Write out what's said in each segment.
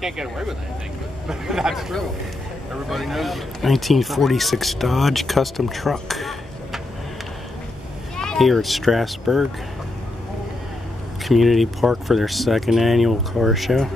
can't get away with anything, but that's true. Everybody knows you. 1946 Dodge custom truck here at Strasburg Community Park for their second annual car show.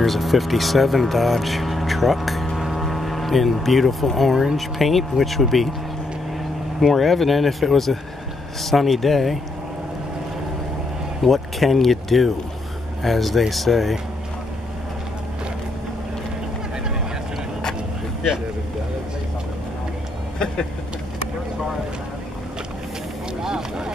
Here's a 57 Dodge truck in beautiful orange paint, which would be more evident if it was a sunny day. What can you do, as they say?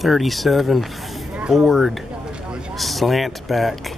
Thirty-seven Ford slant back.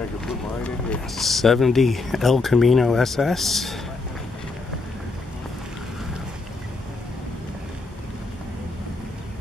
I put mine in 70 El Camino SS.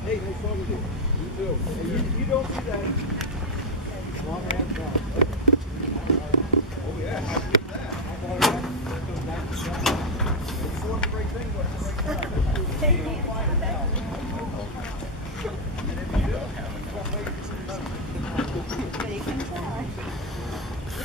Hey, nice you. You too. you, you don't that. Long hands down.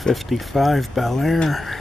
55 Bel Air.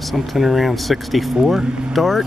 Something around 64 dart.